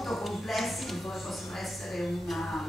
molto complessi come possono essere una,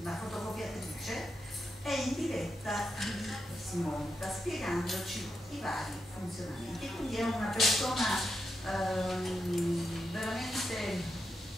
una fotocopiatrice e in diretta si monta spiegandoci i vari funzionamenti. Quindi è una persona ehm, veramente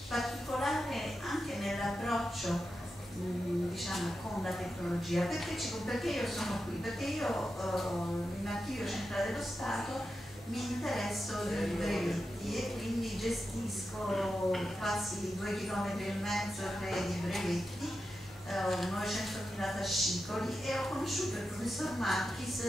particolare anche nell'approccio diciamo, con la tecnologia. Perché, perché, io sono qui? Perché io eh, in archivio centrale dello Stato mi interesso dei brevetti e quindi gestisco quasi due chilometri e mezzo di brevetti, eh, 900.000 fascicoli e ho conosciuto il professor Marchis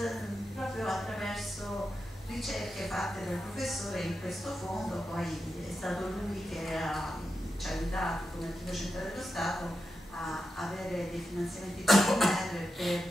proprio attraverso ricerche fatte dal professore in questo fondo, poi è stato lui che ha, ci ha aiutato come archivio centrale dello Stato a avere dei finanziamenti PNR per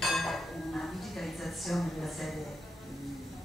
una digitalizzazione della sede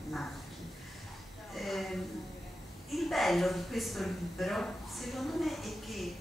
Marchi. Eh, il bello di questo libro, secondo me, è che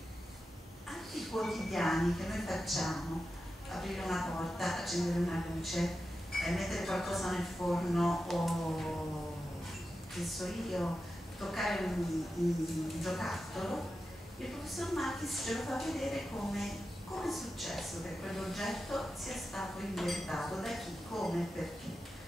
anche i quotidiani che noi facciamo, aprire una porta, accendere una luce, eh, mettere qualcosa nel forno o che so io, toccare un, un giocattolo, il professor Marchis ce lo fa vedere come, come è successo che quell'oggetto sia stato inventato, da chi, come e perché.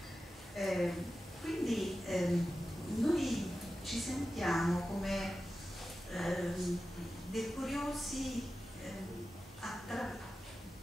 Eh, quindi eh, noi ci sentiamo come eh, dei curiosi, ehm,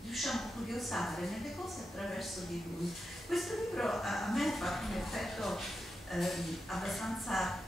riusciamo a curiosare nelle cose attraverso di lui. Questo libro a, me ha fatto un effetto eh, abbastanza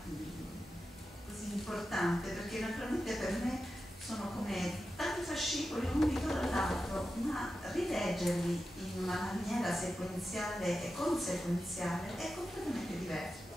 così importante perché naturalmente per me sono come tanti fascicoli un dito dall'altro, ma rileggerli in una maniera sequenziale e consequenziale è completamente diverso.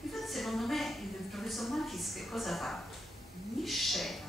Infatti secondo me il professor Marchis che cosa fa? Miscela,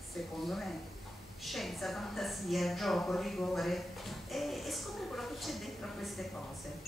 secondo me, scienza, fantasia, gioco, rigore e, e scopre quello che c'è dentro queste cose.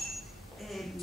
Eh,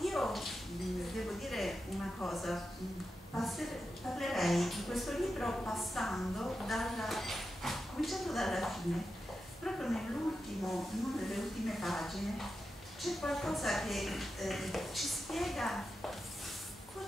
io mm, devo dire una cosa, mm, parlerei di questo libro passando dalla, cominciando dalla fine, proprio nell'ultimo, in una delle ultime pagine, c'è qualcosa che eh, ci spiega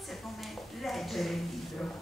forse come leggere il libro.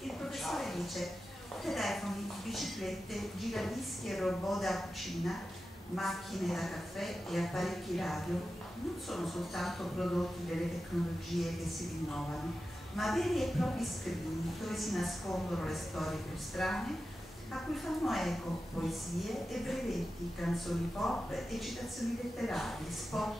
Il professore dice telefoni, biciclette, giradischi e robot da cucina, macchine da caffè e apparecchi radio non sono soltanto prodotti delle tecnologie che si rinnovano, ma veri e propri scrigni dove si nascondono le storie più strane, a cui fanno eco poesie e brevetti, canzoni pop e citazioni letterarie, spot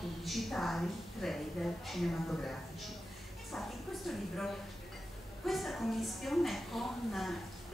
pubblicitari, trailer cinematografici. Infatti in questo libro questa commissione con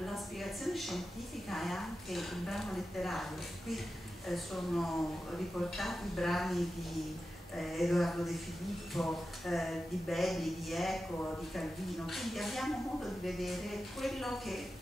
la spiegazione scientifica e anche il brano letterario, qui eh, sono riportati i brani di eh, Edoardo De Filippo, eh, di Belli, di Eco, di Calvino, quindi abbiamo modo di vedere quello che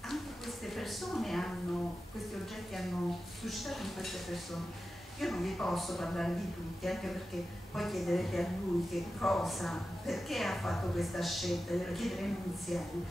anche queste persone hanno, questi oggetti hanno suscitato in queste persone. Io non vi posso parlare di tutti, anche perché poi chiederete a lui che cosa, perché ha fatto questa scelta, glielo chiederemo insieme,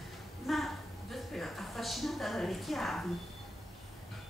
ma affascinata dalle chiavi,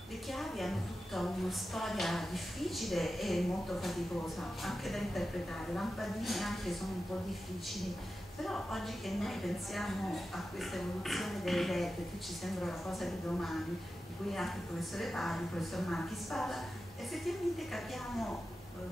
le chiavi hanno tutta una storia difficile e molto faticosa, anche da interpretare. Lampadine anche sono un po' difficili Però oggi che noi pensiamo a questa evoluzione delle LED, che ci sembra una cosa di domani, di cui anche il professore Pali, il professor Marchi parla, effettivamente capiamo eh,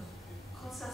cosa,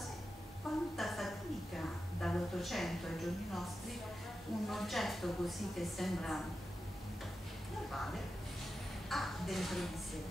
quanta fatica dall'Ottocento ai giorni nostri un oggetto così che sembra normale ha dentro di sé.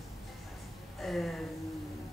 Eh,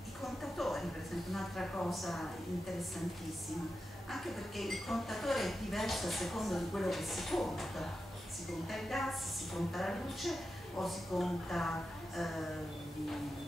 I contatori, per esempio, un'altra cosa interessantissima anche perché il contatore è diverso a seconda di quello che si conta. Si conta il gas, si conta la luce o si conta eh,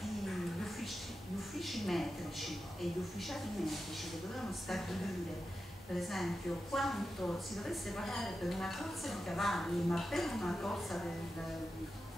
gli, uffici, gli, uffici, metrici e gli ufficiali metrici che dovevano stabilire per esempio quanto si dovesse pagare per una corsa di cavalli ma per una corsa del,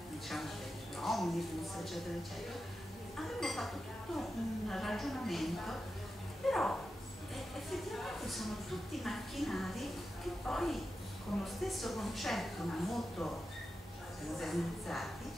diciamo, dell'omnibus eccetera eccetera avevano fatto tutto un ragionamento però effettivamente sono tutti macchinari che poi con lo stesso concetto ma molto organizzati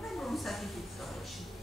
vengono usati tutt'oggi.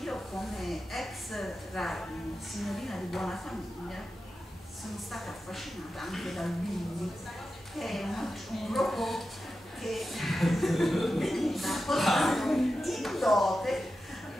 Io come ex signorina di buona famiglia sono stata affascinata anche dal Bimbi, che è un, un robot che veniva portato in dote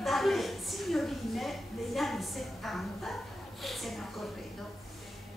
dalle signorine degli anni 70 insieme a Corredo.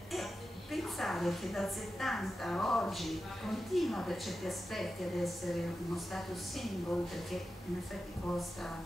E pensare che dal 70 a oggi continua per certi aspetti ad essere uno status symbol perché in effetti costa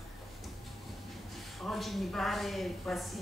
oggi mi pare quasi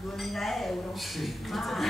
2000 euro. Sì, ma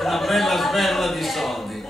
una bella sberla di soldi.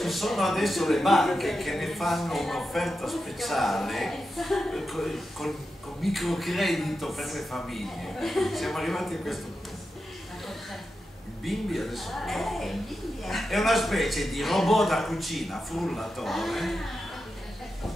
Ci sono adesso le banche che ne fanno un'offerta speciale con, con microcredito per le famiglie. Siamo arrivati a questo punto. Il bimbi adesso eh, è una specie di robot da cucina frullatore,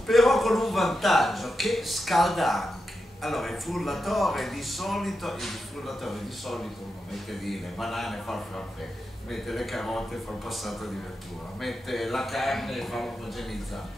però con un vantaggio che scalda anche. Allora il frullatore di solito, il frullatore di solito uno mette lì le banane, fa il frappè, mette le carote, fa il passato di verdura, mette la carne e fa l'omogenizzato,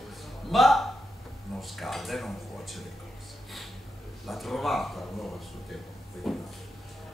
ma non scalda e non cuoce le cose. L'ha trovata allora a suo tempo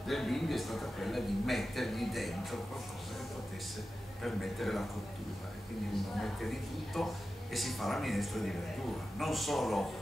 del bimbi è stata quella di mettergli dentro qualcosa che potesse permettere la cottura. E quindi uno mette di tutto e si fa la minestra di verdura non solo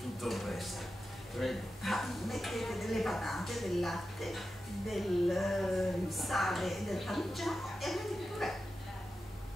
tutto il resto Prego. Ah, mettete delle patate, del latte, del eh, sale e del parmigiano e avete il purè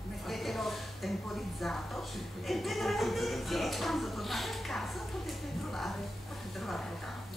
mettetelo temporizzato sì, e vedrete che quando tornate a casa potete trovare, potete trovarlo tanto.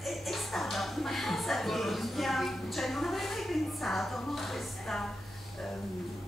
È, è, stata una cosa che mi ha, cioè non avrei mai pensato no, questa, um,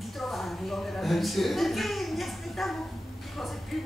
di trovarlo veramente, sì. perché mi aspettavo cose più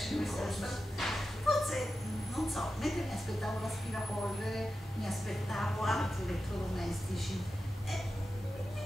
invece questa forse non so, mentre mi aspettavo l'aspirapolvere, mi aspettavo altri elettrodomestici. E,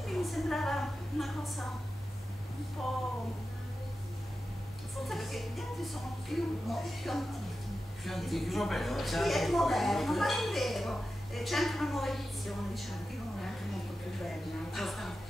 mi sembrava una cosa un po'... forse perché gli altri sono più, più antichi. Più antichi, va bene. Sì, è moderno, ma è vero. C'è anche una nuova edizione, diciamo, che non è anche molto più bella.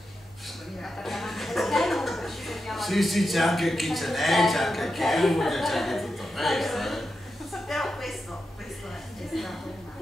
Sì, sì, c'è anche il KitchenAid, c'è anche il Kenwood, c'è anche tutto il resto. Eh. Però questo, questo è stato rimasto.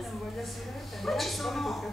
Poi ci sono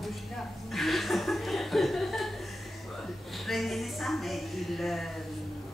prende in esame il,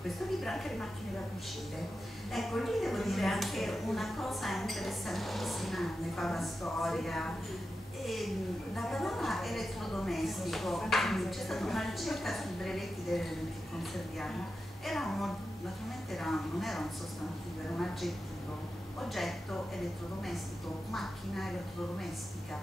questo libro anche le macchine da cucire. Ecco, lì devo dire anche una cosa interessantissima, ne fa la storia. Ehm, la parola elettrodomestico, c'è stata una ricerca sui brevetti del, che conserviamo, era uno, naturalmente era, non era un sostantivo, era un aggettivo, oggetto elettrodomestico, macchina elettrodomestica,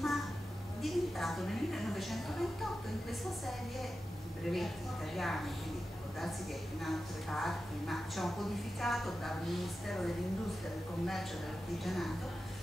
ma diventato nel 1928 in questa serie brevetti italiani, quindi può darsi che in altre parti, ma diciamo codificato dal Ministero dell'Industria, del Commercio e dell'Artigianato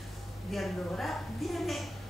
di allora, viene,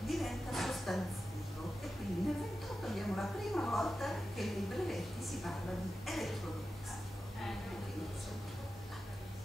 diventa sostanzivo e quindi nel 28 abbiamo la prima volta che nei brevetti si parla di elettrodomestico.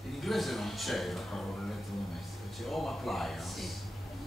In inglese non c'è la parola elettrodomestico, c'è home appliance. Sì,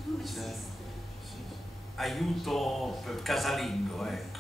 non esiste. Aiuto per casalingo, ecco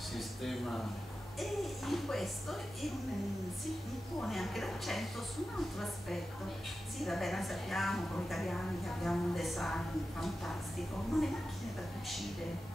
sistema. E in questo in, si pone anche l'accento su un altro aspetto. Sì, va bene, sappiamo come italiani che abbiamo un design fantastico, ma le macchine da cucire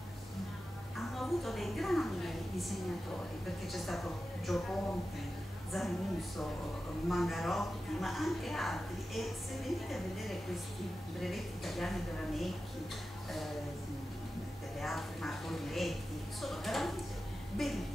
hanno avuto dei grandi disegnatori, perché c'è stato Gio Ponti, Zanuso, Mangarotti, ma anche altri. E se venite a vedere questi brevetti italiani della Necchi, eh, delle altre, Marco Olivetti, sono veramente bellissimi.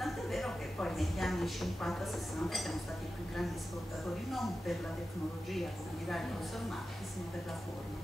Tant'è vero che poi negli anni 50-60 siamo stati i più grandi esportatori non per la tecnologia, come dirà il professor Martis, ma per la forma.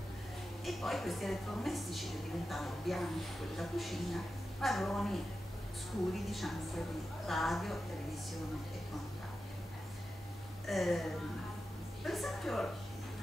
E poi questi elettrodomestici che diventavano bianchi, quelli da cucina, marroni, scuri, diciamo, quelli radio, televisione e quant'altro. Eh, per esempio,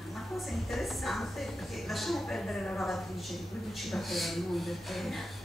una cosa interessante, perché lasciamo perdere la lavatrice, di cui diceva che era lui perché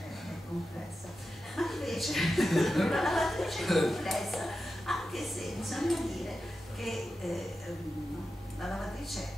complessa, ma invece la lavatrice complessa, anche se bisogna dire che eh, la lavatrice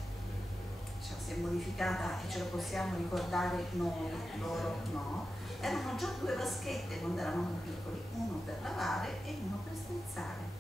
cioè, si è modificata e ce lo possiamo ricordare noi, loro no, erano già due vaschette quando eravamo piccoli, uno per lavare e uno per strizzare.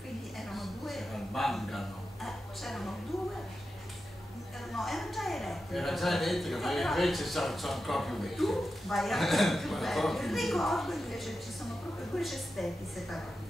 Quindi erano due... Mangano. Eh, c'erano due no, era già elettrica. Era già elettrica, ma invece sono, sono ancora più vecchie. Tu vai a più vecchio. Ricordo invece ci sono proprio due cestetti separati.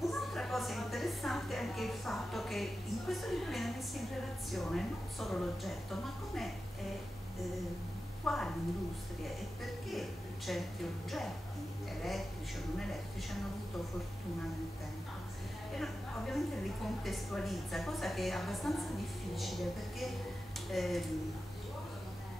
Un'altra cosa interessante è anche il fatto che in questo libro viene messo in relazione non solo l'oggetto, ma come è, eh, quali industrie e perché certi oggetti elettrici o non elettrici hanno avuto fortuna nel tempo ovviamente ricontestualizza, cosa che è abbastanza difficile perché ehm,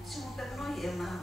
diciamo, per noi è una,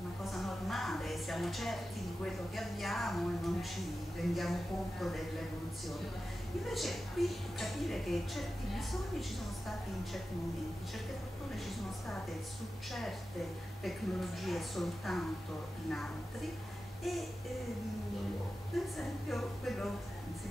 una, cosa normale, siamo certi di quello che abbiamo e non ci rendiamo conto dell'evoluzione. Invece qui capire che certi bisogni ci sono stati in certi momenti, certe fortune ci sono state su certe tecnologie soltanto in altri e ehm, per esempio quello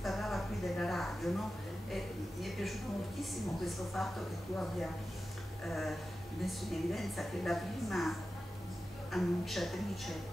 parlava qui della radio, no? E mi è piaciuto moltissimo questo fatto che tu abbia eh, messo in evidenza che la prima annunciatrice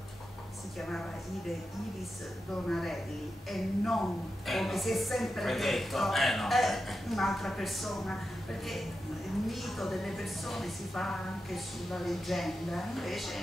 si chiamava Iris Donarelli e non eh, come si è sempre detto eh, eh, un'altra persona perché il mito delle persone si fa anche sulla leggenda invece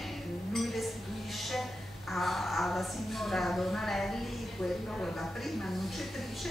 lui restituisce alla signora Donarelli, quello, la prima annunciatrice,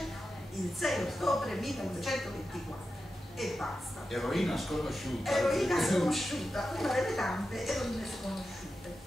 il 6 ottobre 1924 e basta. Eroina sconosciuta. Eroina sconosciuta, una delle tante eroine sconosciute.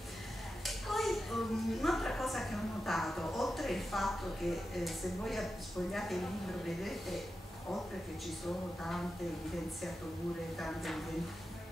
Poi um, un'altra cosa che ho notato, oltre il fatto che eh, se voi sfogliate il libro vedete, oltre che ci sono tante evidenziature, tante,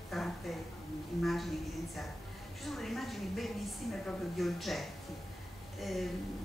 tante immagini evidenziate, ci sono delle immagini bellissime proprio di oggetti ehm,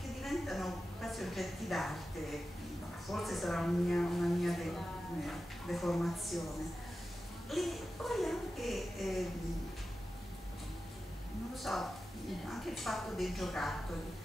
che diventano quasi oggetti d'arte, forse sarà una mia, una mia de, deformazione. E poi anche, ehm, non lo so, anche il fatto dei giocattoli.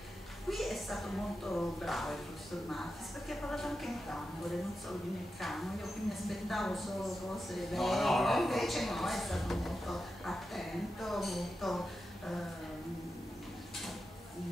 Qui è stato molto bravo il professor Matis perché ha parlato anche in tambole, non solo di meccano. Io qui mi aspettavo solo cose vere, no, no, no, invece no, è stato molto attento, molto, ehm,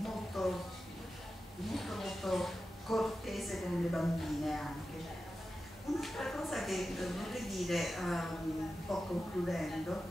molto, molto, molto cortese con le bambine anche. Un'altra cosa che vorrei dire, um, un po' concludendo,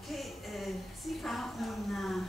che eh, si fa una,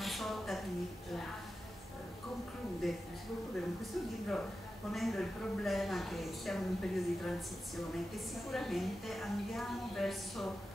una sorta di eh, conclude, si conclude con questo libro ponendo il problema che siamo in un periodo di transizione e che sicuramente andiamo verso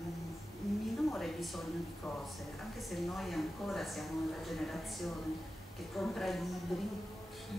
un minore bisogno di cose, anche se noi ancora siamo nella generazione che compra libri,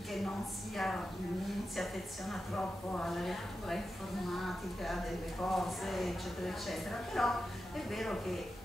che non, sia, non si affeziona troppo alla lettura informatica delle cose, eccetera, eccetera, però è vero che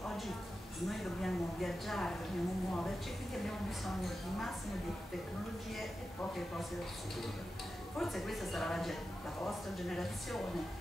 oggi noi dobbiamo viaggiare, dobbiamo muoverci e quindi abbiamo bisogno di massimo di tecnologie e poche cose assurde. Forse questa sarà la, la vostra generazione.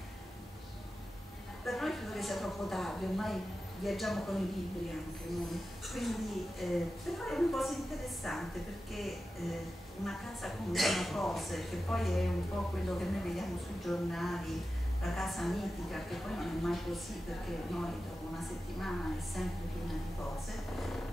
Per noi credo che sia troppo tardi, ormai viaggiamo con i libri anche noi. Quindi eh, per noi è una cosa interessante perché eh, una casa meno cose, che poi è un po' quello che noi vediamo sui giornali, la casa mitica, che poi non è mai così perché noi dopo una settimana è sempre piena di cose.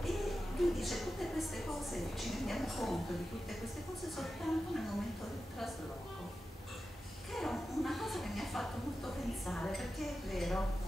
E lui dice tutte queste cose, ci rendiamo conto di tutte queste cose soltanto nel momento del trasloco, che era una cosa che mi ha fatto molto pensare perché è vero,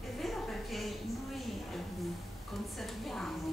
è vero perché noi ehm, conserviamo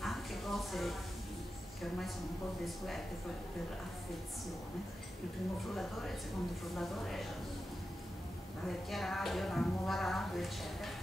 anche cose che ormai sono un po' desuete per, per affezione, il primo frullatore, il secondo frullatore, la vecchia radio, la nuova radio, eccetera.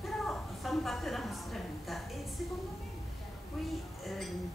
Però fanno parte della nostra vita e secondo me qui ehm,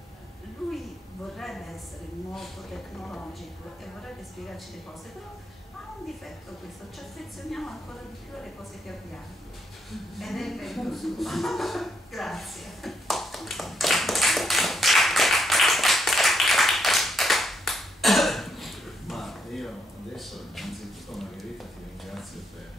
lui vorrebbe essere molto tecnologico e vorrebbe spiegarci le cose, però ha un difetto questo, ci affezioniamo ancora di più alle cose che abbiamo. Ed è il merito suo. Grazie. Ma io adesso innanzitutto Margherita ti ringrazio per,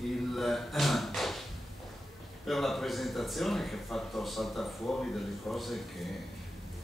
il, per la presentazione che ha fatto saltare fuori delle cose che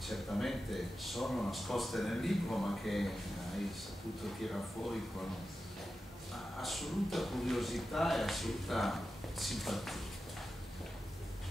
certamente sono nascoste nel libro ma che hai saputo tirare fuori con assoluta curiosità e assoluta simpatia.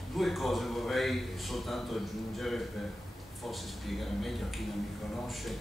Due cose vorrei soltanto aggiungere per forse spiegare meglio a chi non mi conosce.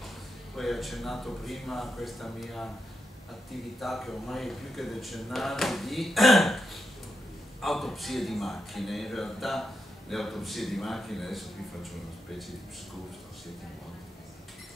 Tu hai accennato prima a questa mia attività che ormai è più che decennale di autopsie di macchine. In realtà le autopsie di macchine, adesso qui faccio una specie di scusto, siete molti.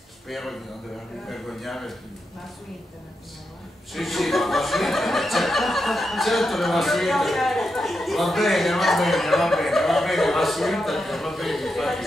Spero di non dovermi vergognare. Ma su internet no? Sì, sì, ma su internet, certo, certo che va su internet. Va bene, va bene, va bene, va bene, va su internet, va bene, infatti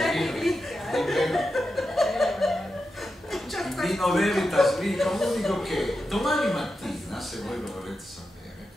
il vino veritas vi comunico che domani mattina, se voi lo volete sapere,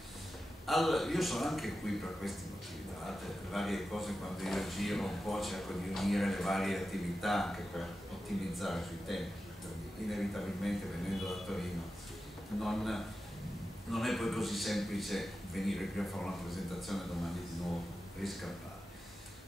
al, io sono anche qui per questi motivi, le varie cose quando io giro un po' cerco di unire le varie attività anche per ottimizzare sui tempi, inevitabilmente venendo da Torino non, non, è poi così semplice venire qui a fare una presentazione domani di nuovo riscappare.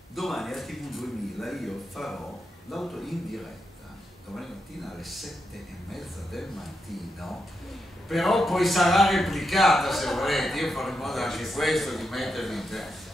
Domani a TV 2000 io farò l'auto in diretta, domani mattina alle sette e mezza del mattino, però poi sarà replicata se volete, io farò in modo anche questo di mettermi in te.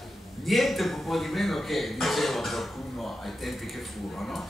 Niente po' di meno che, diceva qualcuno ai tempi che furono,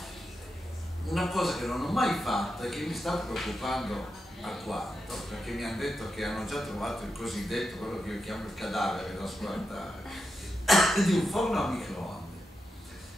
una cosa che non ho mai fatto e che mi sta preoccupando alquanto, perché mi hanno detto che hanno già trovato il cosiddetto, quello che io chiamo il cadavere da squartare, di un forno a microonde.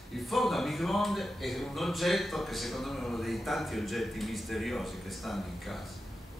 Il forno a microonde è un oggetto che secondo me è uno dei tanti oggetti misteriosi che stanno in casa,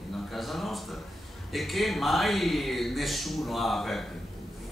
in casa nostra, e che mai nessuno ha aperto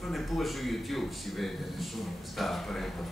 pubblico, neppure su YouTube si vede nessuno che sta aprendo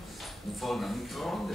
un forno a microonde.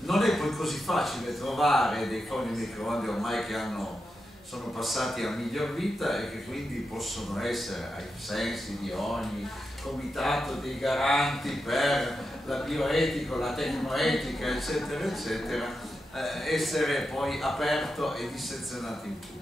Non è poi così facile trovare dei forni a microonde ormai che hanno sono passati a miglior vita e che quindi possono essere ai sensi di ogni comitato dei garanti per la bioetica, la tecnoetica, eccetera, eccetera, eh, essere poi aperto e dissezionato in pubblico.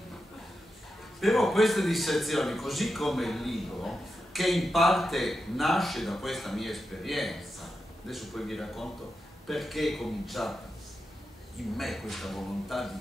Però queste dissezioni, così come il libro, che in parte nasce da questa mia esperienza, adesso poi vi racconto perché è cominciata in me questa volontà di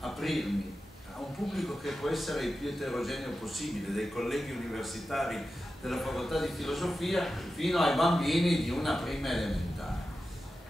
aprirmi a un pubblico che può essere il più eterogeneo possibile, dai colleghi universitari della facoltà di filosofia fino ai bambini di una prima elementare.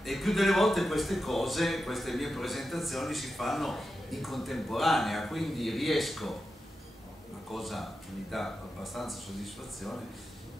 E più delle volte queste cose, queste mie presentazioni si fanno in contemporanea, quindi riesco, cosa che mi dà abbastanza soddisfazione,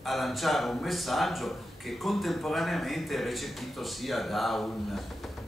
a lanciare un messaggio che contemporaneamente è recepito sia da un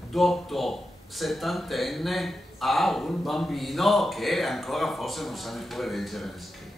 dotto settantenne a un bambino che ancora forse non sa neppure leggere né scrivere.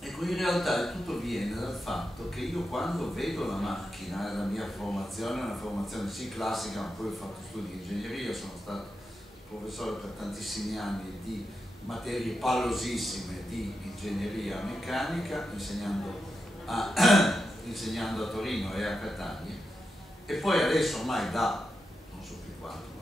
Ecco, in realtà tutto viene dal fatto che io quando vedo la macchina, la mia formazione è una formazione sì classica, ma poi ho fatto studi di ingegneria, sono stato professore per tantissimi anni di materie pallosissime di ingegneria meccanica, insegnando a, insegnando a Torino e a Catania, e poi adesso ormai da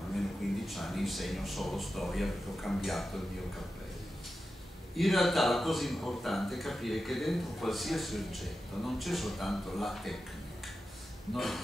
almeno 15 anni insegno solo storia perché ho cambiato il mio cappello. In realtà la cosa importante è capire che dentro qualsiasi oggetto non c'è soltanto la tecnica,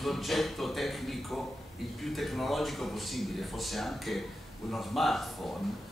l'oggetto tecnico il più tecnologico possibile, fosse anche uno smartphone,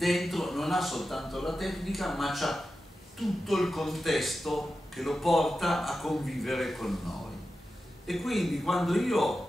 dentro non ha soltanto la tecnica ma c'ha tutto il contesto che lo porta a convivere con noi. E quindi quando io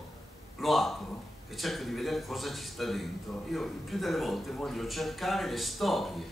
lo apro, e cerco di vedere cosa ci sta dentro. Io il più delle volte voglio cercare le storie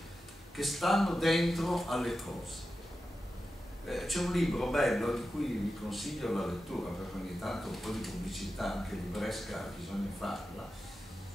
che stanno dentro alle cose. Eh, c'è un libro bello di cui vi consiglio la lettura perché ogni tanto un po' di pubblicità anche libresca bisogna farla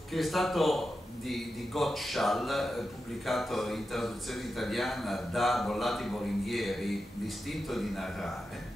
che è stato di, di Gottschall, eh, pubblicato in traduzione italiana da Bollati Boringhieri, L'istinto di narrare,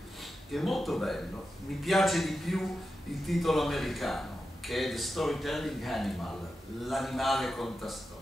che è molto bello. Mi piace di più il titolo americano, che è The Storytelling Animal, l'animale conta storie.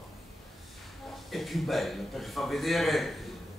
È più bello perché fa vedere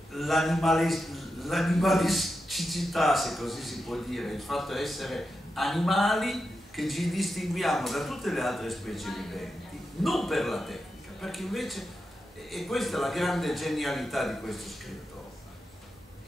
l'animalicità, se così si può dire, il fatto di essere animali che ci distinguiamo da tutte le altre specie viventi, non per la tecnica, perché invece, e questa è la grande genialità di questo scrittore,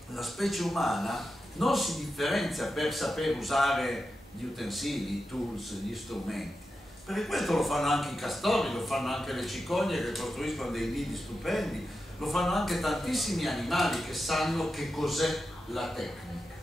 la specie umana non si differenzia per saper usare gli utensili, i tools, gli strumenti, perché questo lo fanno anche i castori, lo fanno anche le cicogne che costruiscono dei nidi stupendi, lo fanno anche tantissimi animali che sanno che cos'è la tecnica.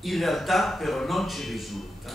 In realtà però non ci risulta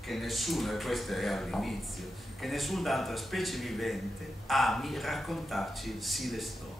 che nessuno, e questo è all'inizio, che nessun'altra specie vivente ami raccontarci le storie.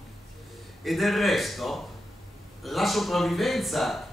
E del resto la sopravvivenza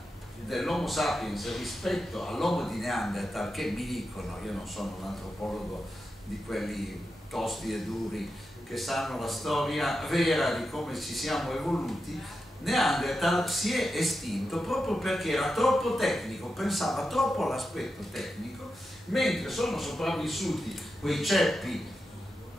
dell'Homo sapiens rispetto all'Homo di Neanderthal, che mi dicono, io non sono un antropologo di quelli tosti e duri che sanno la storia vera di come ci siamo evoluti, Neanderthal si è estinto proprio perché era troppo tecnico, pensava troppo all'aspetto tecnico, mentre sono sopravvissuti quei ceppi,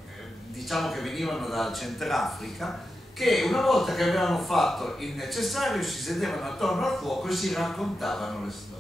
eh, diciamo che venivano dal Centrafrica, che una volta che avevano fatto il necessario si sedevano attorno al fuoco e si raccontavano le storie.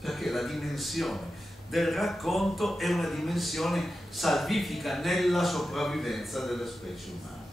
Perché la dimensione del racconto è una dimensione salvifica nella sopravvivenza delle specie umane.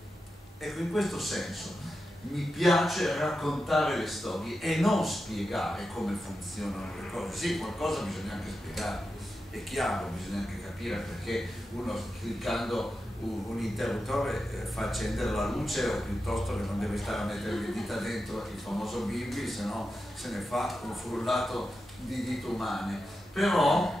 Ecco, in questo senso mi piace raccontare le storie e non spiegare come funzionano le cose. Sì, qualcosa bisogna anche spiegare, è chiaro, bisogna anche capire perché uno cliccando un, un interruttore eh, fa accendere la luce o piuttosto che non deve stare a mettere le dita dentro il famoso bimbi, se no se ne fa un frullato di dita umane. Però,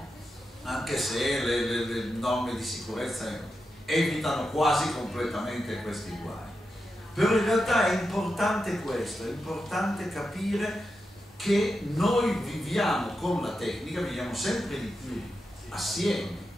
anche se le, le, le norme di sicurezza evitano quasi completamente questi guai. Però in realtà è importante questo, è importante capire che noi viviamo con la tecnica, viviamo sempre di più assieme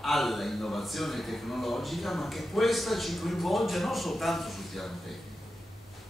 all'innovazione tecnologica, ma che questa ci coinvolge non soltanto sul piano tecnico.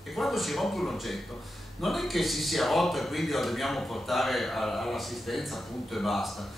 E quando si rompe un oggetto, non è che si sia rotto e quindi lo dobbiamo portare all'assistenza, punto e basta,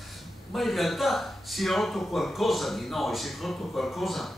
ma in realtà si è rotto qualcosa di noi, si è rotto qualcosa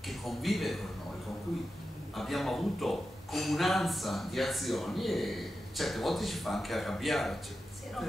che convive con noi, con cui abbiamo avuto comunanza di azioni e certe volte ci fa anche arrabbiare. Cioè, non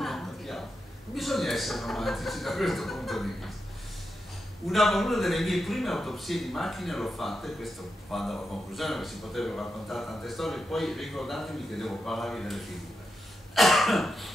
bisogna essere romantici da questo punto di vista. Una, una, delle mie prime autopsie di macchine l'ho fatta, e questo va alla conclusione perché si potrebbero raccontare tante storie, poi ricordatevi che devo parlarvi delle figure.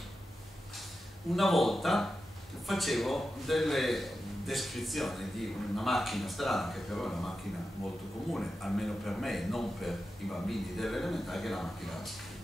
Una volta facevo delle descrizioni di una macchina strana, che però è una macchina molto comune, almeno per me non per i bambini dell'elementare, che è la macchina da scrivere.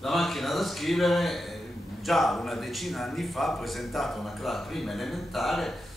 La macchina da scrivere, eh, già una decina di anni fa, presentata una classe prima elementare,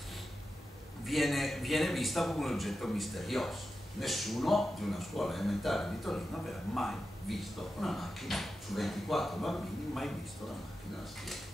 viene, viene vista come un oggetto misterioso. Nessuno di una scuola elementare di Torino aveva mai visto una macchina, su 24 bambini, mai visto una macchina da scrivere.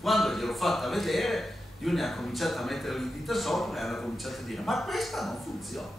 Quando gliel'ho fatta vedere, io ne ha cominciato a mettere le dita sopra e hanno cominciato a dire ma questa non funziona.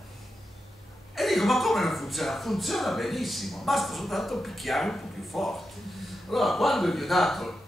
E dico ma come non funziona? Funziona benissimo, basta soltanto picchiare un po' più forte. Allora quando gli ho dato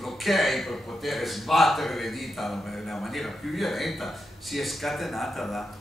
l'ok per poter sbattere le dita nella maniera più violenta, si è scatenata la,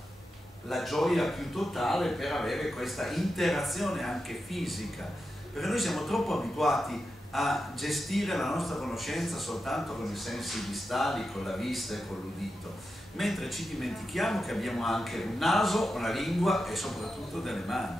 la gioia più totale per avere questa interazione anche fisica, perché noi siamo troppo abituati a gestire la nostra conoscenza soltanto con i sensi distali, con la vista e con l'udito, mentre ci dimentichiamo che abbiamo anche un naso, una lingua e soprattutto delle mani.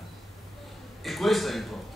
E questo è importante.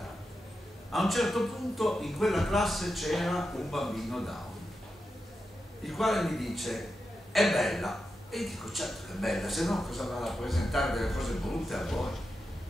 A un certo punto in quella classe c'era un bambino down, il quale mi dice, è bella, e dico, certo che è bella, se no cosa va a presentare delle cose brutte a voi?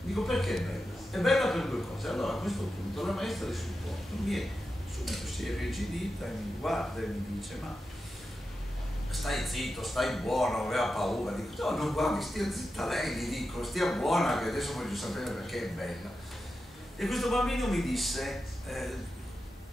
Dico, perché è bella? È bella per due cose. Allora a questo punto la maestra di supporto viene, subito si è rigidita e mi guarda e mi dice, ma stai zitto, stai buono, aveva paura. Dico, no, non guardi, stia zitta lei, gli dico, stia buona che adesso voglio sapere perché è bella. E questo bambino mi disse, eh,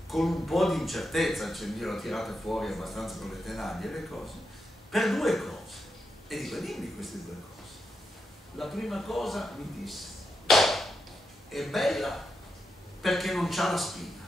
con un po' di incertezza, cioè glielo tirate fuori abbastanza con le tenaglie le cose, per due cose. E dico, dimmi queste due cose. La prima cosa mi disse, è bella perché non c'ha la spina.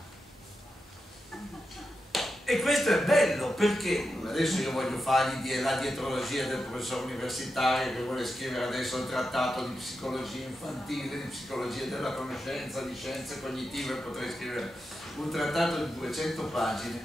E questo è bello perché adesso io voglio fargli la dietrologia del professore universitario che vuole scrivere adesso il trattato di psicologia infantile, di psicologia della conoscenza, di scienze cognitive, potrei scrivere un trattato di 200 pagine.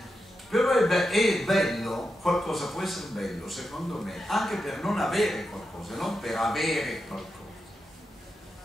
Però è, be- è bello, qualcosa può essere bello secondo me, anche per non avere qualcosa, non per avere qualcosa.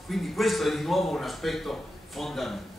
Quindi questo è di nuovo un aspetto fondamentale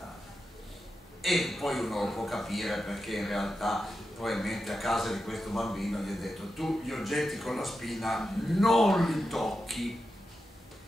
e poi uno può capire perché in realtà probabilmente a casa di questo bambino gli ha detto tu gli oggetti con la spina non li tocchi.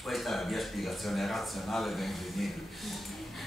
Questa è la mia spiegazione razionale da ingegneri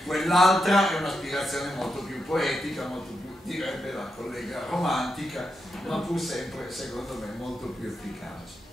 quell'altra è una spiegazione molto più poetica molto più direbbe la collega romantica ma pur sempre secondo me molto più efficace.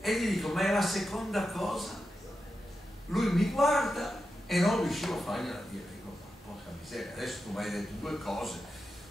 E gli dico ma è la seconda cosa? Lui mi guarda e non riuscivo a fargliela dire miseria, adesso tu mi hai detto due cose,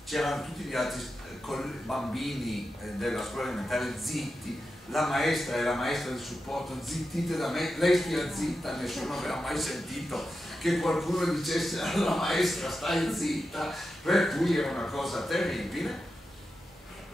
c'erano tutti gli altri eh, bambini eh, della scuola elementare zitti, la maestra e la maestra del supporto zittite da me, lei stia zitta, nessuno aveva mai sentito che qualcuno dicesse alla maestra stai zitta, per cui era una cosa terribile.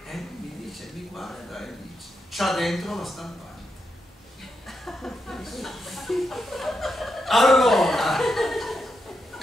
E mi dice, mi guarda e dice, c'ha dentro la stampante. Allora,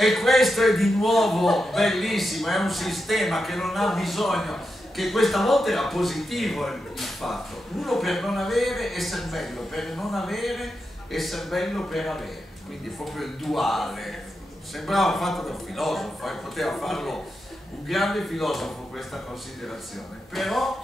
e questo è di nuovo bellissimo, è un sistema che non ha bisogno, che questa volta era positivo il fatto. Uno per non avere, essere bello, per non avere, essere bello per avere. Quindi proprio il duale. Sembrava fatto da un filosofo, e poteva farlo un grande filosofo questa considerazione. Però,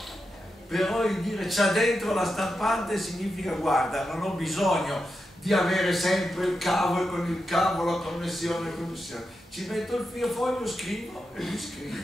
però il dire c'ha dentro la stampante significa guarda, non ho bisogno di avere sempre il cavo e con il cavo la connessione, la connessione. Ci metto il filo foglio, scrivo e mi scrivo.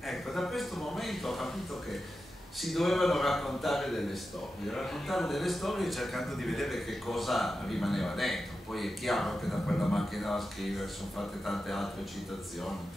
Ecco, da questo momento ho capito che si dovevano raccontare delle storie, raccontare delle storie cercando di vedere che cosa rimaneva dentro. Poi è chiaro che da quella macchina da scrivere sono fatte tante altre citazioni,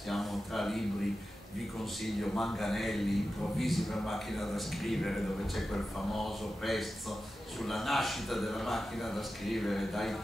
siamo tra libri, vi consiglio Manganelli, improvvisi per macchina da scrivere, dove c'è quel famoso pezzo sulla nascita della macchina da scrivere, dai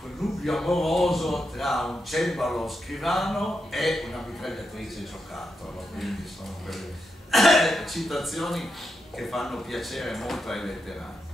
connubio amoroso tra un cembalo scrivano e una mitragliatrice giocattolo, quindi sono quelle citazioni che fanno piacere molto ai letterati.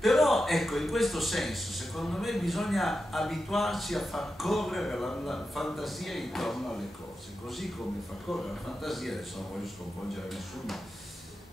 Però ecco, in questo senso, secondo me bisogna abituarsi a far correre la, la fantasia intorno alle cose, così come fa correre la fantasia, adesso non voglio sconvolgere nessuno,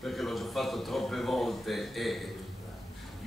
perché l'ho già fatto troppe volte e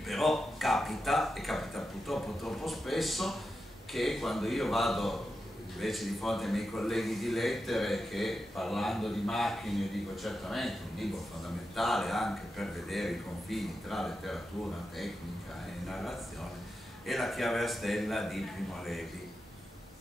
però capita, e capita purtroppo troppo spesso, che quando io vado invece di fronte ai miei colleghi di lettere che parlando di macchine dico certamente un libro fondamentale anche per vedere i confini tra letteratura, tecnica e narrazione, è La chiave a stella di Primo Levi.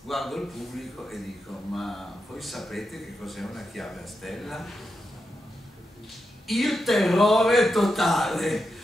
Guardo il pubblico e dico ma voi sapete che cos'è una chiave a stella? Il terrore totale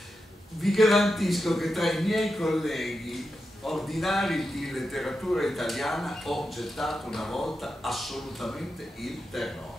vi garantisco che tra i miei colleghi ordinari di letteratura italiana ho gettato una volta assolutamente il terrore.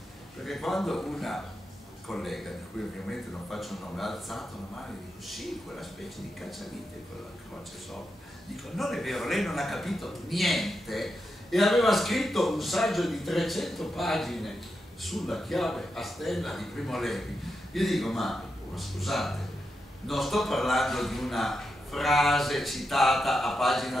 Perché quando una collega, di cui ovviamente non faccio un nome, ha alzato la mano e dico sì, quella specie di cacciavite con la croce sopra, dico non è vero, lei non ha capito niente e aveva scritto un saggio di 300 pagine sulla chiave a stella di Primo Levi. Io dico ma, ma scusate, non sto parlando di una frase citata a pagina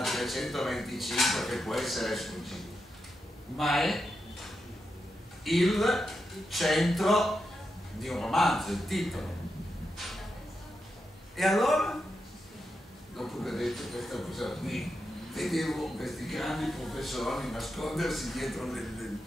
325 che può essere sfuggita, ma è il centro di un romanzo, il titolo. E allora, dopo che ho detto questa cosa qui, vedevo questi grandi professori nascondersi dietro le, le,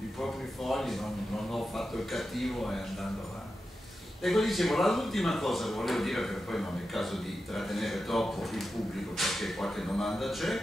i propri fogli, non, non ho fatto il cattivo e andando avanti. Ecco, dicevo, l'ultima cosa che volevo dire, perché poi non è il caso di trattenere troppo il pubblico perché qualche domanda c'è,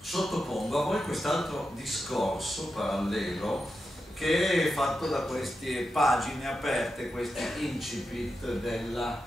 sottopongo a voi quest'altro discorso parallelo che è fatto da queste pagine aperte, questi incipit della,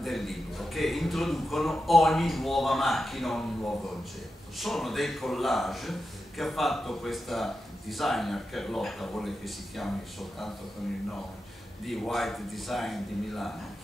del libro, che introducono ogni nuova macchina, ogni nuovo oggetto. Sono dei collage che ha fatto questa designer Carlotta, vuole che si chiami soltanto con il nome, di White Design di Milano,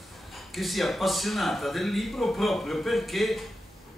che sia appassionata del libro proprio perché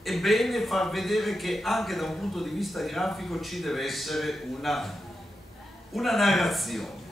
è bene far vedere che anche da un punto di vista grafico ci deve essere una, una narrazione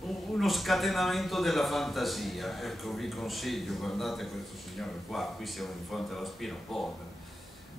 uno scatenamento della fantasia. Ecco, vi consiglio, guardate questo signore qua, qui siamo di fronte all'aspirapolvere.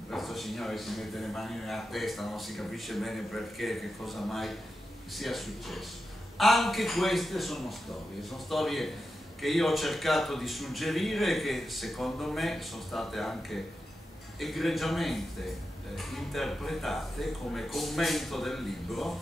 Questo signore si mette le mani nella testa, non si capisce bene perché, che cosa mai sia successo. Anche queste sono storie, sono storie che io ho cercato di suggerire e che secondo me sono state anche egregiamente eh, interpretate come commento del libro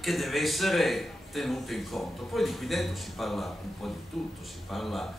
che deve essere tenuto in conto. Poi di qui dentro si parla un po' di tutto, si parla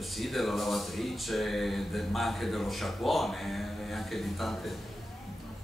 sì della lavatrice, del, ma anche dello sciacquone e anche di, tante,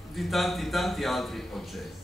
di tanti tanti altri oggetti.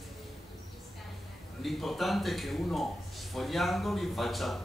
L'importante è che uno sfogliandoli faccia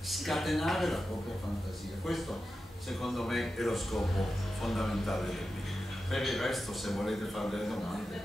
scatenare la propria fantasia. Questo secondo me è lo scopo fondamentale del libro. Per il resto se volete fare delle domande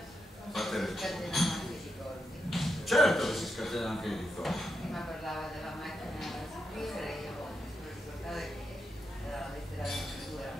fatele. Certo che si scatena anche il ricordo. Prima parlava della macchina da scrivere, io mi sono ricordata che era la lettera di scrittura.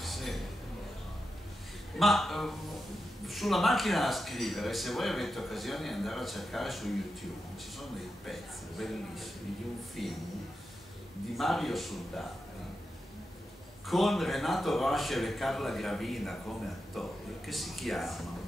Sì. Ma eh, sulla macchina da scrivere, se voi avete occasione di andare a cercare su YouTube, ci sono dei pezzi bellissimi di un film di Mario Soldati con Renato Roscher e Carla Gravina come attori che si chiamano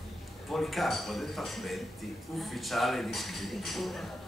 Policarpo De Tappetti, ufficiale di scrittura,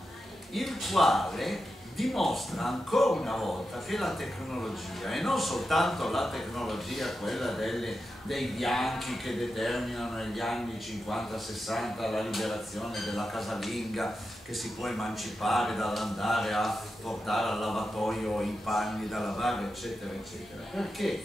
il quale dimostra ancora una volta che la tecnologia, e non soltanto la tecnologia, quella delle, dei bianchi che determinano negli anni 50-60 la liberazione della casalinga, che si può emancipare dall'andare a portare al lavatoio i panni da lavare, eccetera, eccetera. Perché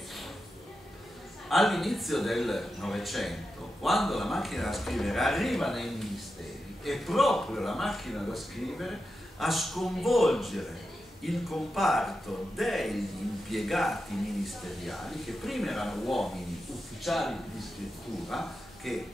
all'inizio del Novecento quando la macchina da scrivere arriva nei ministeri, è proprio la macchina da scrivere a sconvolgere il comparto degli impiegati ministeriali, che prima erano uomini ufficiali di scrittura, che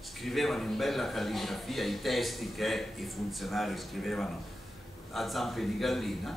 scrivevano in bella calligrafia i testi che i funzionari scrivevano a zampe di gallina,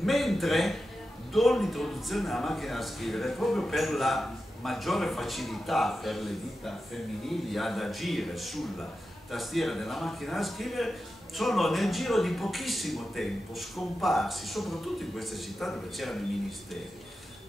mentre do l'introduzione alla macchina da scrivere proprio per la maggiore facilità per le dita femminili ad agire sulla tastiera della macchina da scrivere sono nel giro di pochissimo tempo scomparsi, soprattutto in queste città dove c'erano i ministeri,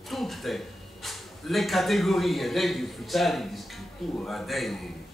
tutte le categorie degli ufficiali di scrittura, dei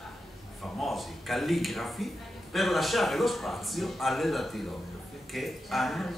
famosi calligrafi, per lasciare lo spazio alle datilografi che hanno...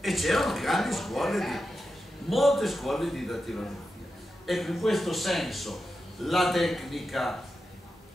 E c'erano grandi scuole di... molte scuole di datilografia. Ecco, in questo senso la tecnica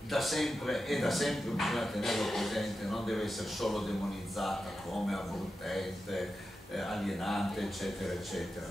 da sempre e da sempre bisogna tenerlo presente, non deve essere solo demonizzata come abrutente, eh, alienante, eccetera, eccetera.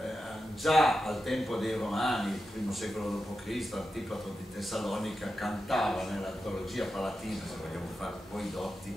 Eh, già al tempo dei Romani, il primo secolo d.C., Antipato di Tessalonica cantava nell'antologia palatina, se vogliamo fare poi dotti,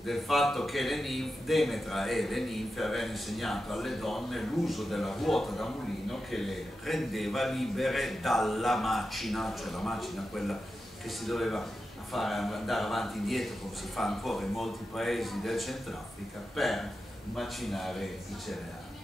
del fatto che le ninfe, Demetra e le ninfe avevano insegnato alle donne l'uso della ruota da mulino che le rendeva libere dalla macina, cioè la macina quella che si doveva fare andare avanti e indietro come si fa ancora in molti paesi del Centrafrica per macinare i cereali.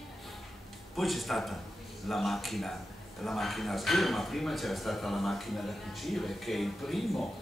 Poi c'è stata la macchina, la macchina a scrivere, ma prima c'era stata la macchina da cucire che è il primo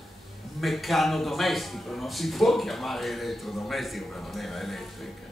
meccano domestico, non si può chiamare elettrodomestico perché non era elettrica,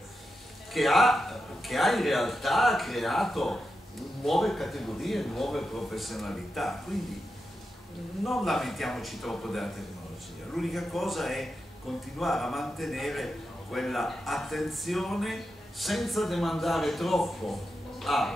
che ha, che ha in realtà creato nuove categorie, nuove professionalità, quindi non lamentiamoci troppo della tecnologia, l'unica cosa è continuare a mantenere quella attenzione senza demandare troppo a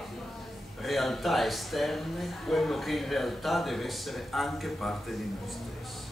realtà esterne quello che in realtà deve essere anche parte di noi stessi.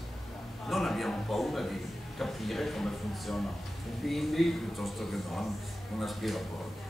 Non abbiamo paura di capire come funziona un bimbi piuttosto che non un aspirapolvere.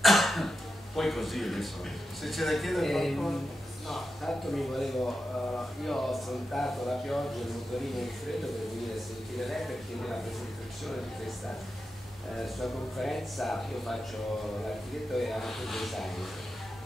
Poi così adesso, se c'è da chiedere eh, qualcosa... No, tanto mi volevo, uh, io ho affrontato la pioggia, il motorino e il freddo per venire a sentire lei perché nella presentazione di questa uh, sua conferenza io faccio l'architetto e anche il design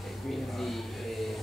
e quindi eh,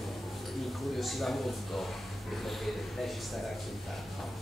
mi incuriosiva molto quello che lei ci sta raccontando.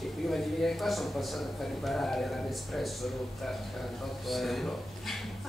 E prima di venire qua sono passato a far riparare la Nespresso rotta 48 Sì. euro.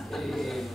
E,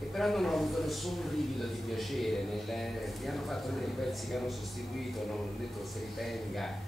e però non ho avuto nessun brivido di piacere, nelle- mi hanno fatto vedere i pezzi che hanno sostituito, non ho detto se ritenga,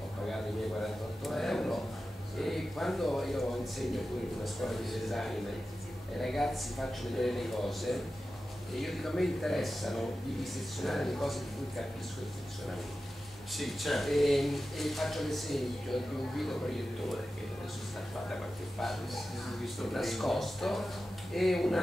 ho pagato i miei 48 euro e quando io insegno pure in una scuola di design ai ragazzi faccio vedere le cose e io dico a me interessano di vivisezionare le cose di cui capisco il funzionamento. Sì, certo. E, e faccio l'esempio di un videoproiettore che adesso sta qua da qualche parte, nascosto, e un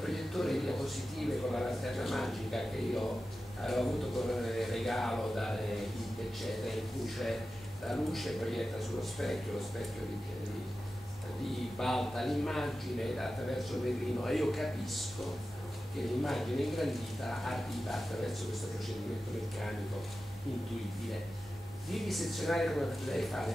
proiettore di diapositive con la lanterna magica che io avevo avuto come regalo dalle bimbe eccetera, in cui c'è la luce proietta sullo specchio, lo specchio di, di, di balta l'immagine attraverso il vetrino e io capisco che l'immagine ingrandita arriva attraverso questo procedimento meccanico intuibile. Vivisezionare come lei fa le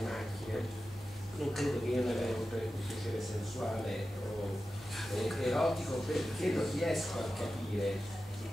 macchine, non credo che io ne avrei un piacere sensuale o eh, erotico perché non riesco a capire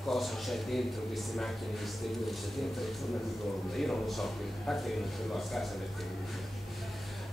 cosa c'è dentro queste macchine misteriose, dentro il forno a microonde. Io non lo so, a parte che non ce l'ho a casa perché mi.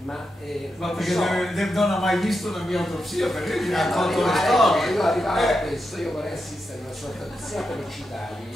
Ma, eh, Ma perché so. non ha mai visto la mia autopsia, perché io gli Eh, racconto le storie. Io arrivavo a Eh, questo, io vorrei assistere a una sorta di sia per eccitarmi.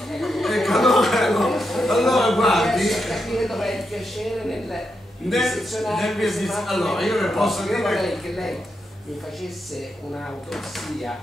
Ecco, allora- allora, guardi- a capire dov'è il piacere nel Nel- nel macchine. allora, io le posso dire- che lei mi facesse un'autopsia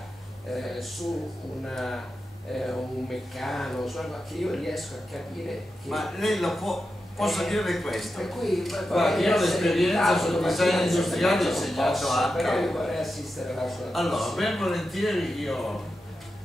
eh, su una, eh, un meccano, su algo che io riesco a capire che Ma lei lo può, posso Eh, dirle questo? per cui Guardi, io ho l'esperienza sul design industriale ho insegnato anche. però io vorrei assistere alla sua Allora, ben volentieri io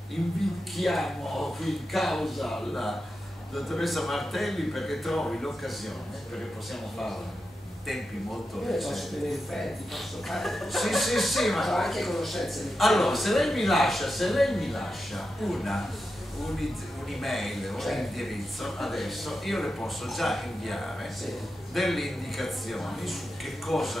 invicchiamo qui in causa la dottoressa Martelli perché trovi l'occasione, perché possiamo farlo in tempi molto io le posso recenti. tenere i freddi, posso fare Sì, sì, sì, ho ma anche conoscenze di allora se lei mi lascia, se lei mi lascia una un- un'email o un Certo. indirizzo adesso io le posso già inviare Sì. delle indicazioni su che cosa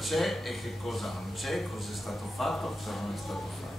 c'è e che cosa non c'è, cosa è stato fatto, cosa non è stato fatto.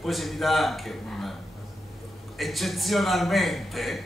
Poi se mi dà anche un eccezionalmente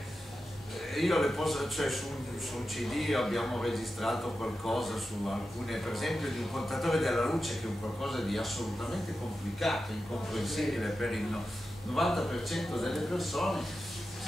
eh, io le posso, cioè su, su un CD abbiamo registrato qualcosa su alcune, per esempio di un contatore della luce che è un qualcosa di assolutamente complicato, incomprensibile per il no- 90% delle persone.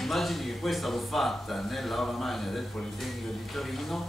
Immagini che questa l'ho fatta nell'aula magna del Politecnico di Torino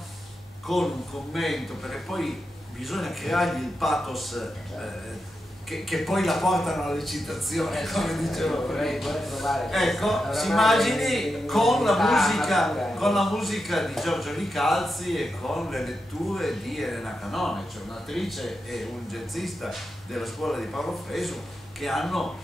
con un commento, perché poi bisogna creargli il pathos eh, che, che poi la portano alle citazioni, come dicevo prima. Ecco, si immagini in- con la, musica, con la musica di Giorgio Licalzi e con le letture di Elena Canone, cioè un'attrice e un jazzista della scuola di Paolo Fresu che hanno,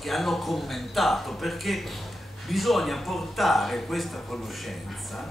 che hanno commentato perché bisogna portare questa conoscenza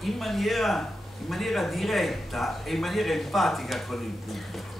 in maniera, in maniera diretta e in maniera empatica con il pubblico.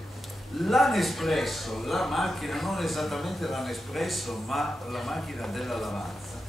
La Nespresso, la macchina, non esattamente la Nespresso, ma la macchina della lavanza,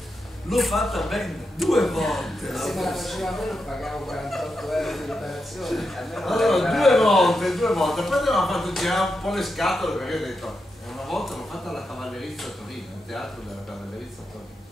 l'ho fatta ben due volte. Se me la faceva a me non pagavo 48 euro di riparazione. Allora, due volte, due volte, poi mi hanno fatto girare un po' le scatole perché ho detto, una volta l'ho fatta alla Cavallerizza a Torino, al teatro della Cavallerizza a Torino,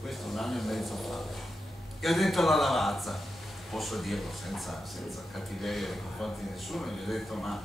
questo un anno e mezzo fa. E ho detto alla lavazza, posso dirlo senza, senza cattiveria nei confronti di nessuno, gli ho detto ma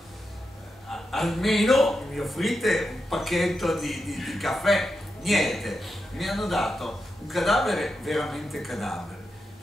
almeno mi offrite un pacchetto di, di- di caffè, niente, mi hanno dato un cadavere veramente cadavere.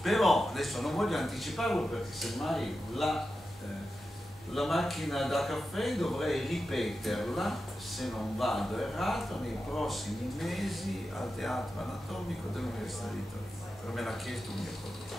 Però adesso non voglio anticiparlo perché semmai la, eh, la macchina da caffè dovrei ripeterla, se non vado errato, nei prossimi mesi al teatro anatomico dell'Università di Torino. Me l'ha chiesto un mio collega.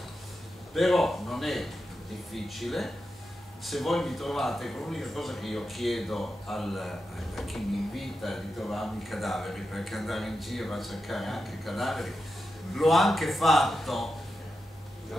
Però non è difficile, se voi mi trovate, l'unica cosa che io chiedo al, a chi mi invita di trovarmi i cadaveri, perché andare in giro a cercare anche cadaveri, l'ho anche fatto,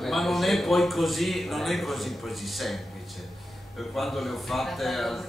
ma non è poi così, non è così, così semplice. Per quando le ho fatte al,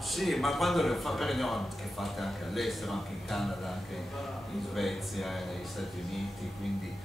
sì, ma quando le ho fatte, perché ne ho anche fatte anche all'estero, anche in Canada, anche in Svezia e negli Stati Uniti, quindi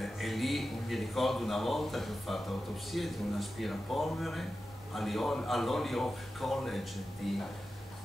eh, e lì mi ricordo una volta che ho fatto autopsia di un aspirapolvere all'Holyoke College di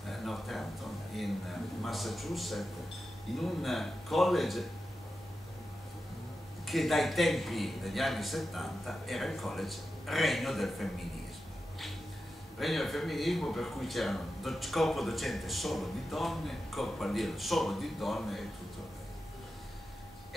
eh, Northampton in eh, Massachusetts, in un eh, college che dai tempi degli anni 70 era il college regno del femminismo. Regno del femminismo per cui c'erano corpo docente solo di donne, corpo allievo solo di donne e tutto.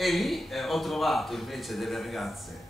E lì eh, ho trovato invece delle ragazze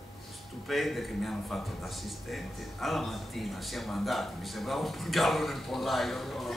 stupende che mi hanno fatto da assistenti. Alla mattina siamo andati, mi sembrava un gallo nel pollaio, no?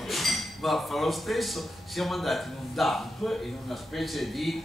ma fa lo stesso, siamo andati in un dump, in una specie di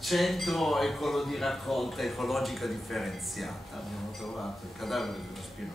centro ecolo di raccolta ecologica differenziata. Abbiamo trovato il cadavere dello spino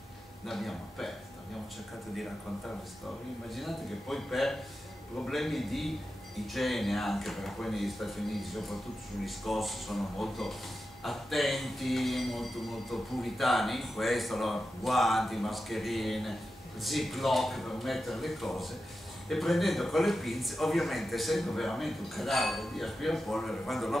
l'abbiamo aperta, abbiamo cercato di raccontare le storie. Immaginate che poi per problemi di igiene anche, perché poi negli Stati Uniti, soprattutto sugli scossi, sono molto attenti, molto, molto puritani in questo, allora guanti, mascherine, ziploc per mettere le cose e prendendo con le pinze, ovviamente essendo veramente un cadavere di aspirapolvere, quando l'ho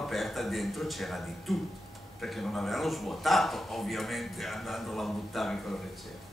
aperta dentro c'era di tutto, perché non avevano svuotato ovviamente andandolo a buttare quello che c'era.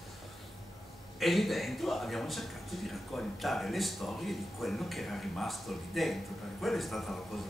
E lì dentro abbiamo cercato di raccontare le storie di quello che era rimasto lì dentro, perché quella è stata la cosa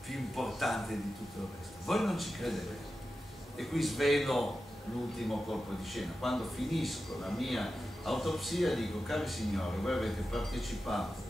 più importante di tutto il resto. Voi non ci credete. E qui svelo l'ultimo colpo di scena. Quando finisco la mia autopsia dico, cari signori, voi avete partecipato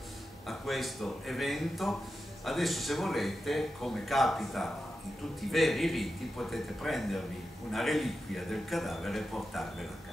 a questo evento, adesso se volete, come capita in tutti i veri riti, potete prendervi una reliquia del cadavere e portarvela a casa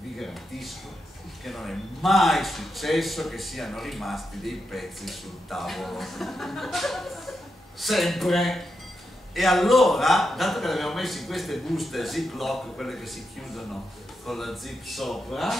vi garantisco che non è mai successo che siano rimasti dei pezzi sul tavolo. Sempre. E allora, dato che le abbiamo messo in queste buste ziplock, quelle che si chiudono con la zip sopra,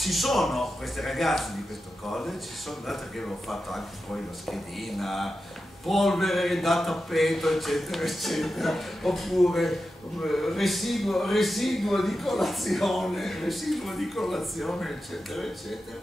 ci sono queste ragazze di questo college, ci sono, dato che avevo fatto anche poi la schedina, polvere da tappeto, eccetera, eccetera, oppure eh, residuo, residuo di colazione, residuo di colazione, eccetera, eccetera,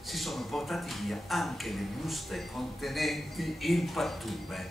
si sono portati via anche le buste contenenti il pattume,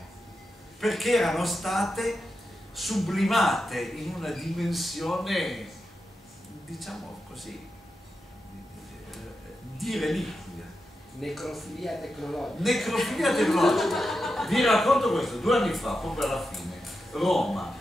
perché erano state sublimate in una dimensione, diciamo così, di reliquia Necrofilia tecnologica. Necrofilia tecnologica. Vi racconto questo, due anni fa, proprio alla fine, Roma,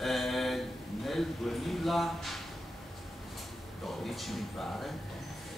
eh, nel 2012 mi pare,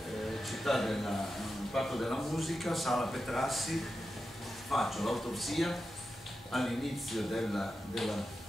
eh, città del Parco della Musica, Sala Petrassi, faccio l'autopsia all'inizio del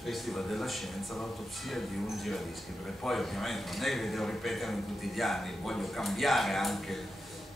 Festival della Scienza, l'autopsia di un giradischi, perché poi ovviamente non è che devo ripetermi tutti gli anni, voglio cambiare anche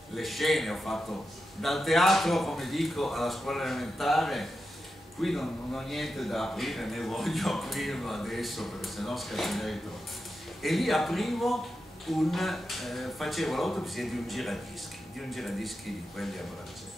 le scene, ho fatto dal teatro, come dico, alla scuola elementare, qui non, non ho niente da aprire né voglio aprirlo adesso perché sennò scatenerei troppo. E lì aprivo un, eh, facevo l'autopsia di un giradischi, di un giradischi di quelli a braccio.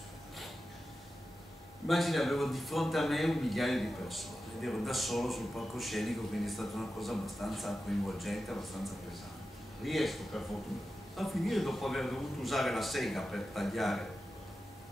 Immagini avevo di fronte a me un migliaio di persone ed ero da solo sul palcoscenico, quindi è stata una cosa abbastanza coinvolgente, abbastanza pesante. Riesco per fortuna a finire dopo aver dovuto usare la sega per tagliare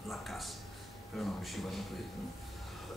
la cassa, però non riuscivo ad aprire.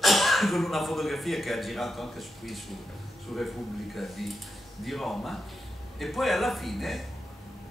Con una fotografia che ha girato anche qui su, su Repubblica di, di Roma e poi alla fine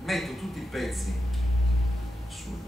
metto tutti i pezzi sul,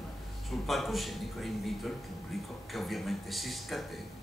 sul palcoscenico e invito il pubblico che ovviamente si scatena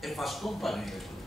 e fa scomparire tutto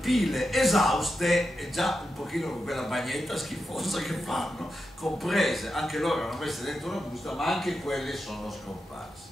pile esauste e già un pochino con quella bagnetta schifosa che fanno, comprese, anche loro hanno messe dentro una busta, ma anche quelle sono scomparse.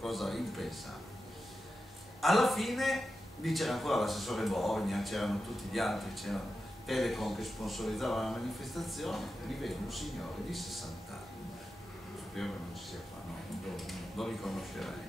Cosa impensabile. Alla fine lì c'era ancora l'assessore Borgna, c'erano tutti gli altri, c'erano Telecom che sponsorizzava la manifestazione, lì vedo un signore di 60 anni, spero che non sia qua, no, non lo, riconoscerei,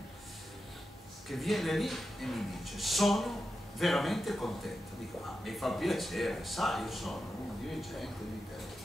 che viene lì e mi dice sono veramente contento. Dico, ah, mi fa piacere, sai, io sono uno dirigente di te.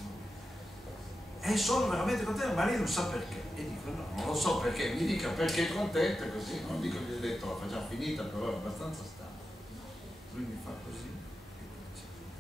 E sono veramente contento, ma lei non sa perché. E dico, no, non lo so perché, mi dica perché è contento e così, non dico gli ho detto, la facciamo finita, però è abbastanza stanco. Lui mi fa così,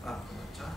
apro la chat,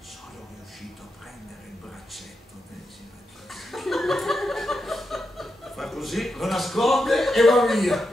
sono riuscito a prendere il braccetto del giraggio. fa così, lo nasconde e va via.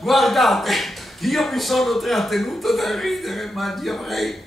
Guardate, io mi sono trattenuto da ridere, ma gli avrei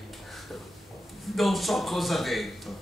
non so cosa detto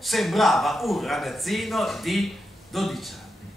sembrava un ragazzino di 12 anni.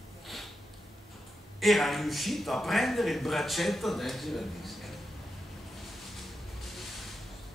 Era riuscito a prendere il braccetto del giradischi.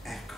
Ecco,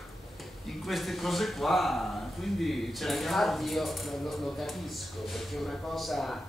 in queste cose qua, quindi c'è... Infatti io lo, lo, capisco, perché è una cosa...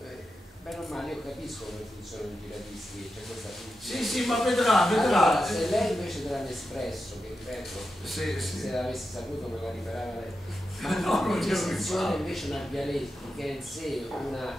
Eh, bene o male io capisco come funzionano i piratisti, c'è cioè questa funzione. Sì, sì, ma vedrà, vedrà. Allora, se lei invece te l'hanno espresso, che ripeto, sì, se sì. l'avessi saputo me la riparava ma no, non rifà. invece una Vialetti che è in sé una,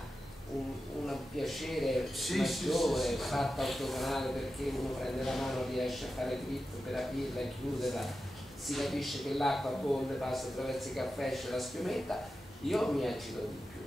un, un piacere Sì, maggiore, sì, sì. fatta autocanale perché uno prende la mano, riesce a fare dritto per aprirla e chiuderla, si capisce che l'acqua bolle, passa attraverso il caffè, esce la schiumetta, io mi agito di più.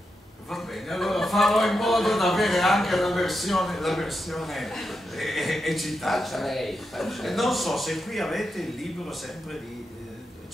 Va bene, allora farò in modo da avere anche la versione, la versione eh, eh, faccia Eh, lei. Non so se qui avete il libro sempre di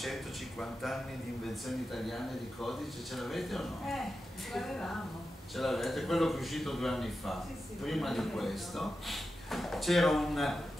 150 anni di invenzioni italiane di codice, ce l'avete o no? Eh, ce l'avevamo. Ce l'avete, quello che è uscito due anni fa. Sì, sì. Prima di questo c'era un...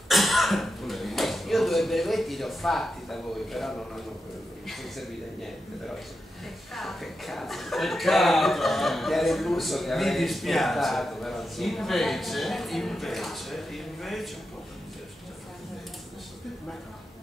Io due brevetti li ho fatti da voi, però non hanno non sono serviti a niente, però Peccato. peccato. Peccato! Che Mi dispiace. portato, però. Invece, invece, invece, un po' mi piace già fatto mezzo, adesso Ma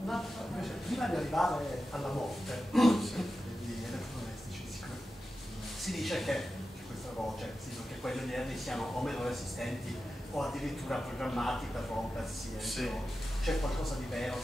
una- invece, prima di arrivare alla morte degli elettrodomestici, si dice che c'è questa voce, dice che quelli odierni siano o meno resistenti o addirittura programmati per rompersi. entro- Sì. C'è qualcosa di vero?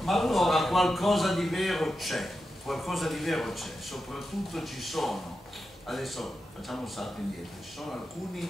Ma allora qualcosa di vero c'è, qualcosa di vero c'è, soprattutto ci sono, adesso facciamo un salto indietro, ci sono alcuni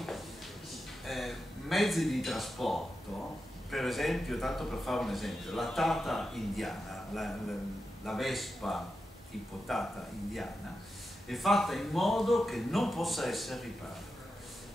eh, mezzi di trasporto, per esempio, tanto per fare un esempio, la Tata indiana, la, la- la Vespa tipo Tata indiana, è fatta in modo che non possa essere riparata.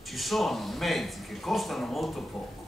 Ci sono mezzi che costano molto poco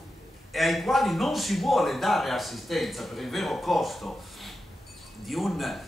e ai quali non si vuole dare assistenza per il vero costo di un,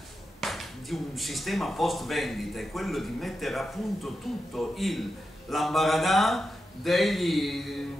di un sistema post vendita è quello di mettere a punto tutto il l'ambaradà degli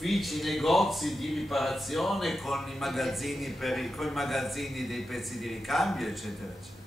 uffici, negozi di riparazione con i magazzini, i, con i magazzini dei pezzi di ricambio, eccetera, eccetera.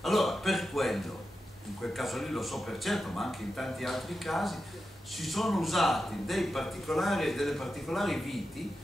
Allora, per quello, in quel caso lì lo so per certo, ma anche in tanti altri casi, si sono usati dei particolari, delle particolari viti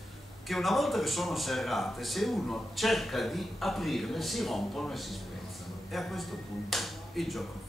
che una volta che sono serrate, se uno cerca di aprirle, si rompono e si spezzano. E a questo punto il gioco è.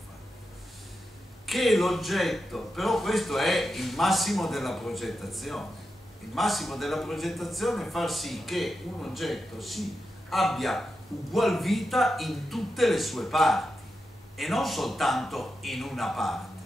Che l'oggetto, però questo è il massimo della progettazione. Il massimo della progettazione è far sì che un oggetto si abbia ugual vita in tutte le sue parti e non soltanto in una parte.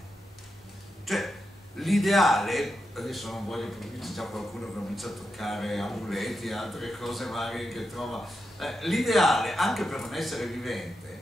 Cioè, l'ideale, adesso non voglio perché già qualcuno che comincia a toccare amuleti e altre cose varie che trova. eh, l'ideale, anche per un essere vivente,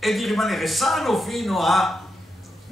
è di rimanere sano fino a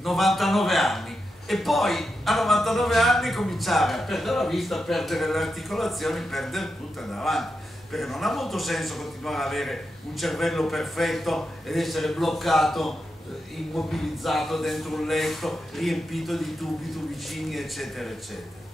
99 anni e poi a 99 anni cominciare a perdere la vista, a perdere le articolazioni, perdere tutto andare avanti. Perché non ha molto senso continuare ad avere un cervello perfetto ed essere bloccato, eh, immobilizzato dentro un letto, riempito di tubi, tubicini, eccetera, eccetera.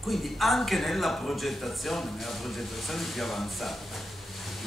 Quindi anche nella progettazione, nella progettazione più avanzata,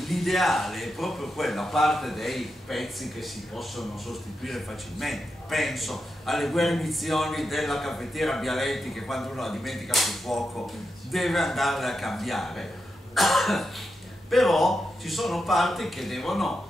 l'ideale è proprio quello, a parte dei pezzi che si possono sostituire facilmente. Penso alle guarnizioni della caffettiera Bialetti che quando uno la dimentica sul fuoco deve andarle a cambiare. Però ci sono parti che devono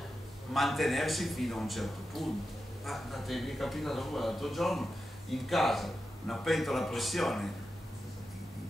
mantenersi fino a un certo punto. Ah, date, mi è capitato pure l'altro giorno in casa una pentola a pressione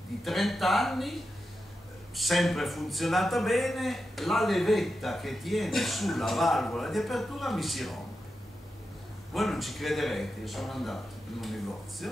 di 30 anni sempre funzionata bene, la levetta che tiene sulla valvola di apertura mi si rompe. Voi non ci crederete, io sono andato in un negozio,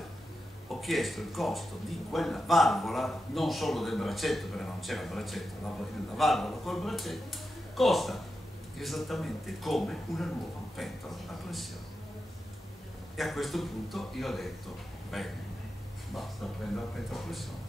ho chiesto il costo di quella valvola, non solo del braccetto, perché non c'era il braccetto, la, la valvola col braccetto, costa esattamente come una nuova pentola a pressione. E a questo punto io ho detto, bene, basta prendere la pentola a pressione,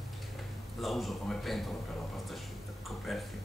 la uso come pentola per la pasta asciutta, perché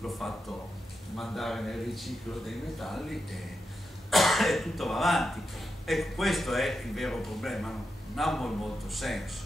l'ho fatto mandare nel riciclo dei metalli e, e tutto va avanti. E questo è il vero problema, non ha molto senso.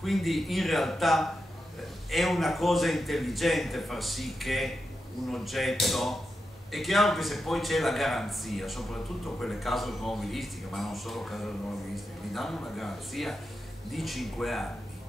Quindi in realtà eh, è una cosa intelligente far sì che un oggetto è chiaro che se poi c'è la garanzia, soprattutto quelle case automobilistiche, ma non solo case automobilistiche, vi danno una garanzia di 5 anni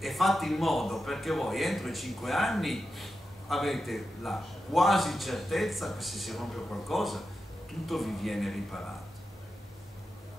e fate in modo perché voi entro i 5 anni avete la quasi certezza che se si rompe qualcosa tutto vi viene riparato.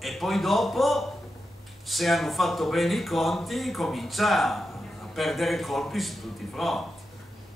E poi dopo, se hanno fatto bene i conti, comincia a perdere colpi su tutti i fronti.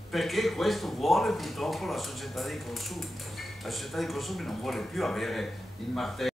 Perché questo vuole purtroppo la società dei consumi. La società dei consumi non vuole più avere il martello